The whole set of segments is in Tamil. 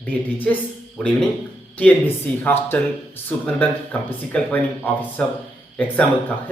Dear teachers, good evening. TNPSC hostel superintendent cum physical training officer எக்ஸாமுக்காக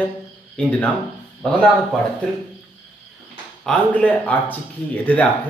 இன்று நாம் முதலாவது பாடத்தில் ஆங்கில ஆட்சிக்கு எதிராக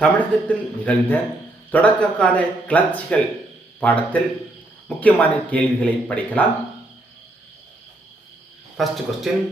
தமிழகத்தில் நிகழ்ந்த தொடக்க கால கிளர்ச்சிகள் பாடத்தில் முக்கியமான கேள்விகளை படிக்கலாம். ஃபர்ஸ்ட் கொஸ்டின்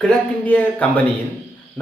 கிழக்கிந்திய கம்பெனியின்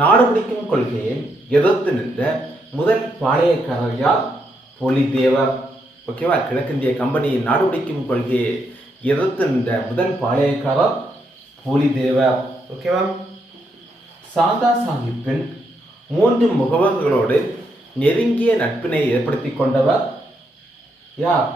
நாடு பிடிக்கும் கொள்கையை எதிர்த்து நின்ற முதல் பாளையக்காரர் யார்? போலிதேவர் ஓகேவா கிழக்கிந்திய கம்பெனியின் நாடுபிடிக்கும் கொள்கையை எதிர்த்து முதல் பாளையக்காரர் தேவா. ஓகேவா சாந்தா சாஹிப்பின் மூன்று முகவர்களோடு நெருங்கிய நட்பினை ஏற்படுத்தி கொண்டவர் யார்?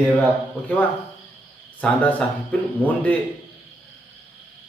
தேவா. ஓகேவா சாந்தா சாஹிப்பின் மூன்று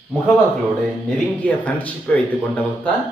முகவர்களோடு நெருங்கிய ஃப்ரெண்ட்ஷிப்பை வைத்துக் கொண்டவர் தான்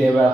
தேவா.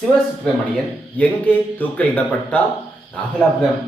சிவசுப்பிரமணியன் எங்கே தூக்கிலிடப்பட்டார் நாகலாபுரம்.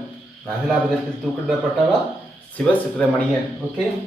நாகலாபுரத்தில் தூக்கிலிடப்பட்டவா? சிவசுப்பிரமணியன். ஓகே?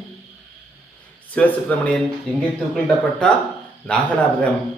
சிவசுப்பிரமணியன் எங்கே தூக்கிலிடப்பட்டார் நாகலாபுரம்.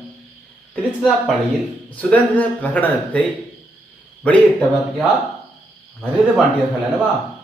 திருச்சிராப்பள்ளியில் சுதந்திர பிரகடனத்தை வெளியிட்டவர் யார்? மருத பாண்டியர்கள் அல்லவா?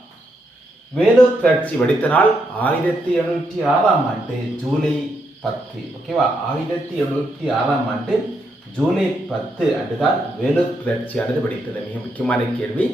வேலூர் புரட்சி வெடித்த நாள் ஆயிரத்தி எழுநூற்றி ஆறாம் ஆண்டு ஜூலை பத்து. ஓகேவா? ஆயிரத்தி எழுநூற்றி ஆறாம் ஆண்டு ஜூலை பத்து அன்றுதான் வேலூர் புரட்சியானது வெடித்தது. மிக முக்கியமான கேள்வி.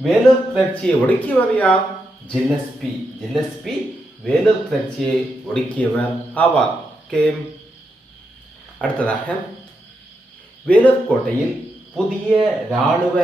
வேலூர் புரட்சியை ஒடுக்கியவர் யார்? ஜில்லஸ்பி. ஜில்லஸ்பி வேலூர் புரட்சியை ஒடுக்கியவர் ஆவார். ஓகே அடுத்ததாக வேலூர் கோட்டையில் புதிய இராணுவ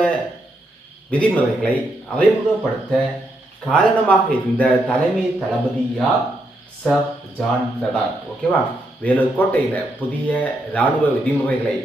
விதிமுறைகளை அறிமுகப்படுத்த காரணமாக இருந்த தலைமை தளபதி யார்? சர் ஜான் தடார் ஓகேவா? வேலூர் கோட்டையில் புதிய இராணுவ விதிமுறைகளை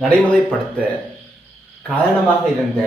நடைமுறைப்படுத்த காரணமாக இருந்த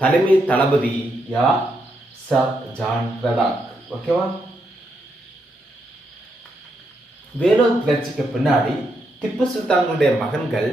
தலைமை தளபதி யா சர் ஜான் பிரதாக் ஓகேவா வேலூர் கிளர்ச்சிக்கு பின்னாடி திப்பு சுல்தான்களுடைய மகன்கள்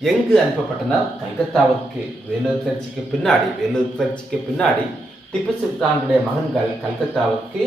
எங்கு அனுப்பப்பட்டனர் கல்கத்தாவுக்கு வேலூர் கிளர்ச்சிக்கு பின்னாடி வேலூர் கிளர்ச்சிக்கு பின்னாடி திப்பு சுல்தானுடைய மகன்கள் கல்கத்தாவுக்கு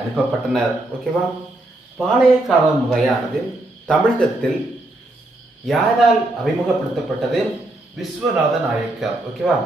அனுப்பப்பட்டனர். ஓகேவா பாளையக்கார முறையானது தமிழகத்தில் யாரால் அறிமுகப்படுத்தப்பட்டது? விஸ்வநாத நாயக்கர் ஓகேவா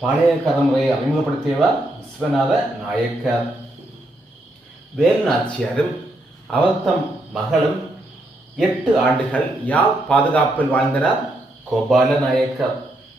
பாளையக்கார முறையை அறிமுகப்படுத்தியவர் விஸ்வநாத நாயக்கர் அவர் அவர்தம் மகளும் எட்டு ஆண்டுகள் யார் பாதுகாப்பில் வாழ்ந்தனர் கோபால நாயக்கர்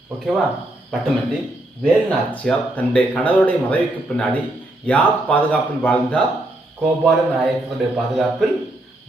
ஓகேவா மட்டுமின்றி வேல்நாச்சியார் தன்னுடைய கணவருடைய மறைவுக்கு பின்னாடி யார் பாதுகாப்பில் வாழ்ந்தார் கோபால நாயக்கருடைய பாதுகாப்பில்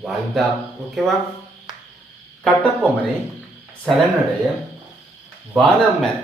வாழ்ந்தார் ஓகேவா? கட்டப்பொம்மனை சரணடைய பாலம்மன்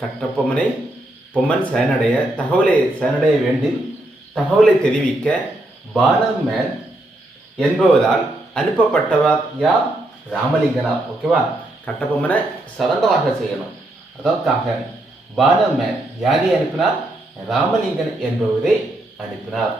கட்டப்பொம்மனை பொம்மன் சரணடைய தகவலை சரணடைய வேண்டி தகவலை தெரிவிக்க பாலம்மன் என்பவரால் அனுப்பப்பட்டவர் யார்? ராமலிங்கனார் ஓகேவா? கட்டபொம்மனை சரண்டராக செய்யணும். அதற்காக பாலம்மன் யாரை அனுப்பினார்? ராமலிங்கன் என்பவரை அனுப்பினார்.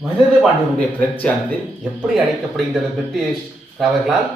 மனித பாண்டியனுடைய புரட்சியானது எப்படி அழைக்கப்படுகின்றது பிரிட்டிஷ்காரர்களால்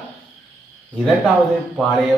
இரண்டாவது பாளைய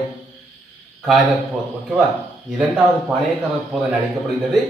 போர் ஓகேவா? இரண்டாவது பாளையக்காரர் போர் என அழைக்கப்படுகின்றது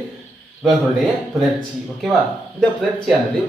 இவர்களுடைய புரட்சி ஓகேவா? இந்த புரட்சியானது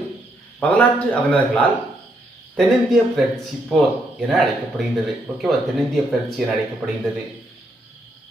வரலாற்று அறிஞர்களால் தென்னிந்திய புரட்சி போர் என அழைக்கப்படுகின்றது ஓகேவா? தென்னிந்திய புரட்சி என அழைக்கப்படுகின்றது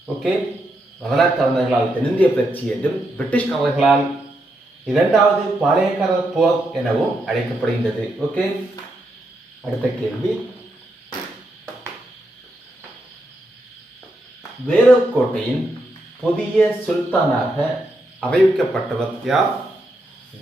ஓகே? வரலாற்று அறிஞர்களால் தென்னிந்திய புரட்சி என்றும் பிரிட்டிஷ்காரர்களால் இரண்டாவது பாளையக்கார போர் எனவும் அழைக்கப்படுகின்றது. ஓகே அடுத்த கேள்வி. வேலூர் கோட்டையின் புதிய சுல்தானாக அறிவிக்கப்பட்டவர் யார்?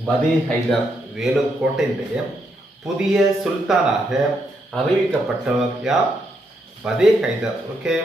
பதே ஹைதர். வேலூர் கோட்டையினுடைய புதிய சுல்தானாக அறிவிக்கப்பட்டவர் யார்? பதே ஹைதர். ஓகே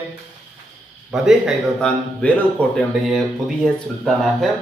பதே ஹைதர் தான் வேலூர் கோட்டையினுடைய புதிய சுல்தானாக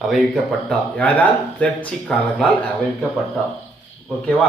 அறிவிக்கப்பட்டார் யாரால்? கிளர்ச்சிக்காரர்களால் அறிவிக்கப்பட்டார் ஓகேவா?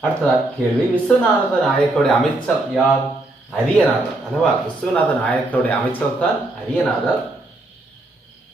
அடுத்ததாக கேள்வி. விஸ்வநாத நாயக்கருடைய அமைச்சர் யார்? அரியநாதர். அல்லவா? விஸ்வநாத நாயக்கருடைய அமைச்சர் தான் அரியநாதர்.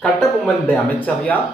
கட்டபொம்மனுடைய அமைச்சர் யார்?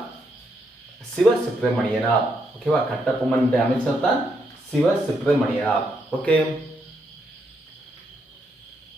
சிவ சுப்பிரமணியனார் ஓகேவா? கட்டபொம்மனுடைய அமைச்சர் தான் சிவ சுப்பிரமணியனார் ஓகே.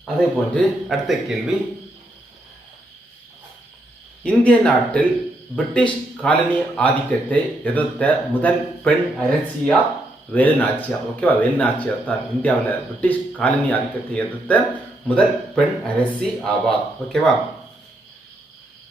அதே போன்று அடுத்த கேள்வி. இந்திய நாட்டில் பிரிட்டிஷ் காலனி ஆதிக்கத்தை எதிர்த்த முதல் பெண் அரசியா வேலுநாச்சியா. ஓகேவா? வேலுநாச்சியா தான் இந்தியாவில் பிரிட்டிஷ் காலனி ஆதிக்கத்தை எதிர்த்த முதல் பெண் அரசி ஆவார். ஓகேவா?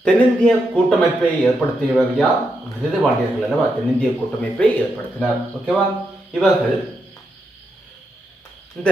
தென்னிந்திய கூட்டமைப்பை ஏற்படுத்தியவர் யார்? மருது பாண்டியர்கள் அல்லவா? தென்னிந்திய கூட்டமைப்பை ஏற்படுத்தினார். ஓகேவா? இவர்கள் இந்த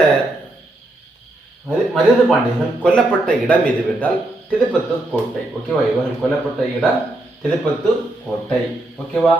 மரு- மருது பாண்டியர்கள் கொல்லப்பட்ட இடம் எதுவென்றால் திருப்பத்தூர் கோட்டை. ஓகேவா? இவர்கள் கொல்லப்பட்ட இடம் திருப்பத்தூர் கோட்டை. ஓகேவா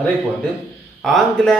அதே போன்று ஆங்கில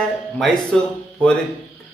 மைசூர் போரி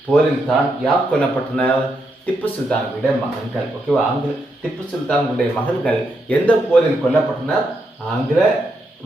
போரில் தான் யார் கொல்லப்பட்டனர்? திப்பு சுல்தானுடைய மகன்கள். ஓகேவா ஆங்கில திப்பு சுல்தானுடைய மகன்கள் எந்த போரில் கொல்லப்பட்டனர்? ஆங்கில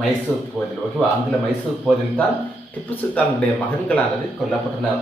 மைசூர் போரில். ஓகேவா ஆங்கில மைசூர் போரில் தான் திப்பு சுல்தானுடைய மகன்களானது கொல்லப்பட்டனர்.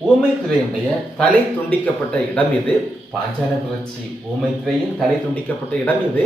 ஊமைத்துறையுடைய தலை துண்டிக்கப்பட்ட இடம் இது பாஞ்சால புரட்சி. ஊமைத்துறையின் தலை துண்டிக்கப்பட்ட இடம் இது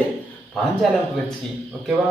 பாஞ்சாலம் புரட்சி ஓகேவா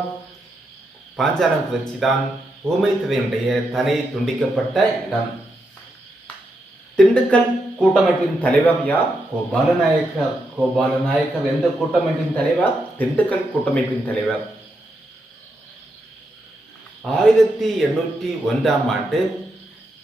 பாஞ்சாலம் புரட்சி தான் ஊமைத்துறையுடைய தலை துண்டிக்கப்பட்ட இடம். திண்டுக்கல் கூட்டமைப்பின் தலைவர் யார்? கோபாலநாயக்கர் கோபாலநாயக்கர் எந்த கூட்டமைப்பின் தலைவர்? திண்டுக்கல் கூட்டமைப்பின் தலைவர். ஆயிரத்தி எண்ணூற்றி ஒன்றாம் ஆண்டு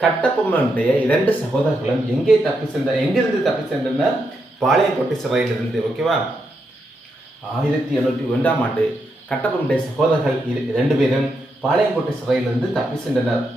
கட்டப்பொம்மனுடைய இரண்டு சகோதரர்களும் எங்கே தப்பி சென்ற எங்கிருந்து தப்பி சென்றனர்? பாளையங்கோட்டை சிறையிலிருந்து ஓகேவா ஆயிரத்தி எண்ணூற்றி ஒன்றாம் ஆண்டு கட்டபொம்மனுடைய சகோதரர்கள் இரு- இரண்டு பேரும் பாளையங்கோட்டை சிறையிலிருந்து தப்பி சென்றனர்.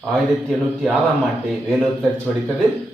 ஆயிரத்தி எண்ணூற்றி ஆறாம் ஆண்டு வேலூர் கிளர்ச்சி வெடித்தது.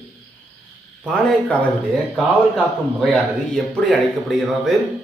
பாளையக்காரருடைய காவல் காக்கும் முறையானது எப்படி அழைக்கப்படுகிறது?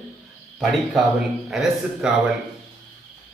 படிக்காவல் அரசு காவல்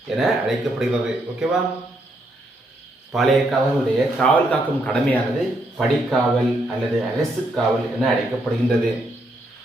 என அழைக்கப்படுகிறது. ஓகேவா பாளையக்காரர்களுடைய காவல் காக்கும் கடமையானது படிக்காவல் அல்லது அரசு காவல் என அழைக்கப்படுகின்றது.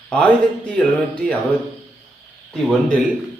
ஆயிரத்தி எழுநூற்றி அறுபத்தி ஒன்றில்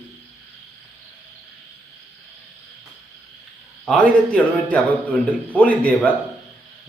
ஆயிரத்தி எழுநூற்றி அறுபத்தி ஒன்றில் போலிதேவர்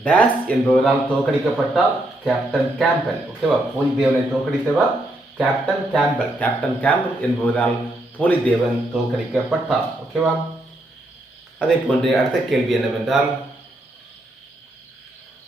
டேஸ் என்பவரால் தோற்கடிக்கப்பட்டார். Captain Campbell. ஓகேவா போலிதேவனை தோற்கடித்தவர் கேப்டன் கேம்பல். கேப்டன் கேம்பல் என்பவரால் போலிதேவன் தோற்கடிக்கப்பட்டார். ஓகேவா அதே போன்று அடுத்த கேள்வி என்னவென்றால்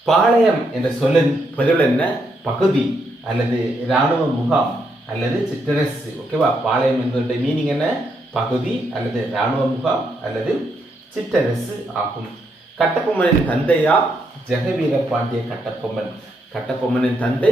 பாளையம் என்ற சொல்லின் பொருள் என்ன? பகுதி அல்லது இராணுவ முகாம். அல்லது சிற்றரசு ஓகேவா பாளையம் என்பதனுடைய மீனிங் என்ன? பகுதி அல்லது இராணுவ முகாம் அல்லது சிற்றரசு ஆகும். கட்டபொம்மனின் தந்தையா? ஜெகவீர பாண்டிய கட்டபொம்மன். கட்டபொம்மனின் தந்தை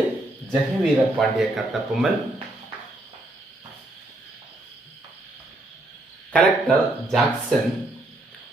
ஜெகவீர பாண்டிய கட்டபொம்மன். கலெக்டர் ஜாக்சன்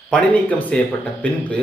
பணி நீக்கம் செய்யப்பட்ட பின்பு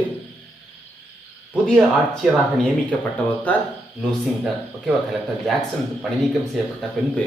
புதிய ஆட்சியராக நியமிக்கப்பட்டவர் தான் லூசிங்டன். ஓகேவா? கலெக்டர் ஜாக்சன் பணி நீக்கம் செய்யப்பட்ட பின்பு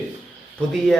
புதிய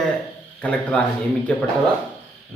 கலெக்டராக நியமிக்கப்பட்டவர்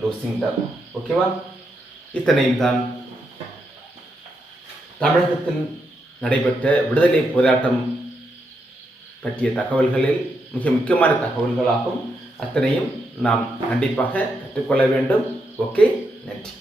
லூசிங்டன். ஓகேவா? இத்தனையும் தான் தமிழகத்தில் நடைபெற்ற விடுதலை போராட்டம் பற்றிய தகவல்களில் மிக முக்கியமான தகவல்களாகும். அத்தனையும் நாம் கண்டிப்பாக கற்றுக்கொள்ள வேண்டும். ஓகே? நன்றி.